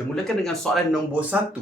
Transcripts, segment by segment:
Kita mulakan dengan soalan nombor satu.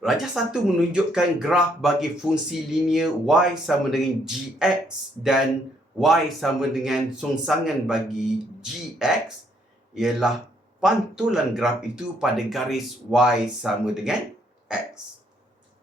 Rajah satu menunjukkan graf bagi fungsi linear y sama dengan gx dan y sama dengan songsangan bagi gx ialah pantulan graf itu pada garis y sama dengan x.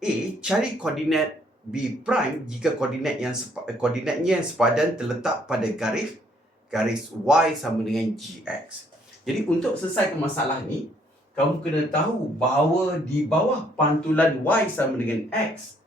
A. Cari koordinat B prime jika koordinat yang koordinatnya yang sepadan terletak pada garis garis y sama dengan gx. Jadi untuk selesaikan masalah ni, kamu kena tahu bahawa di bawah pantulan y sama dengan x,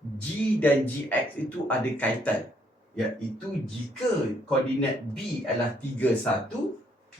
g dan gx itu ada kaitan. Iaitu jika koordinat b adalah 3, 1,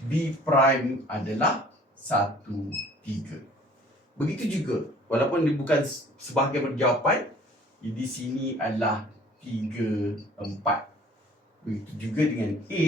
b prime adalah 1, 3. Begitu juga, walaupun dia bukan sebahagian jawapan, di sini adalah 3, 4. Begitu juga dengan A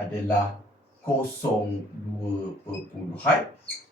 adalah 0.2.5.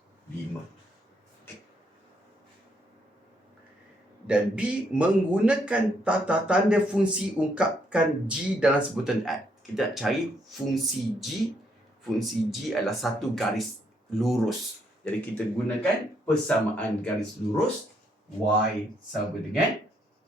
Dan B menggunakan tata tanda fungsi ungkapkan G dalam sebutan X. Kita nak cari fungsi G. Fungsi G adalah satu garis lurus. Jadi kita gunakan persamaan garis lurus Y sama dengan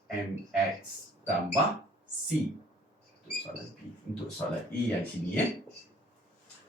MX tambah C. Untuk soalan B. Untuk soalan E yang sini ya.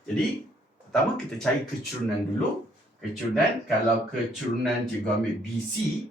Jadi, pertama kita cari kecurunan dulu. Kecurunan, kalau kecurunan cikgu ambil BC,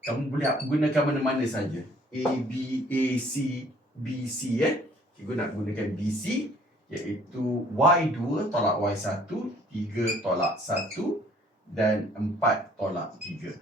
kamu boleh gunakan mana-mana saja. A, B, A, C, B, C ya. Cikgu nak gunakan BC iaitu Y2 tolak Y1, 3 tolak 1 dan 4 tolak 3.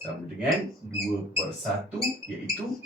Sama dengan 2 per 1 iaitu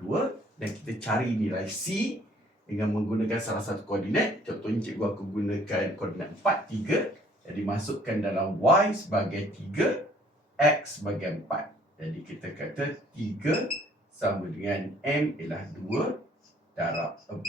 2 dan kita cari nilai C dengan menggunakan salah satu koordinat. Contohnya cikgu aku gunakan koordinat 4, 3. Jadi masukkan dalam Y sebagai 3, X sebagai 4. Jadi kita kata 3 sama dengan M ialah 2 darab 4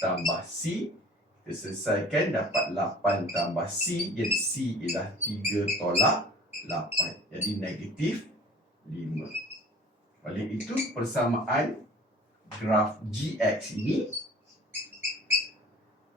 tambah C. Kita selesaikan dapat 8 tambah C. Jadi C ialah 3 tolak 8. Jadi negatif 5. Oleh itu persamaan graf GX ini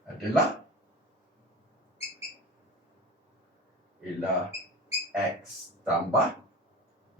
adalah ialah x tambah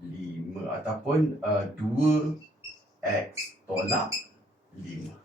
5 ataupun uh, 2x tolak 5.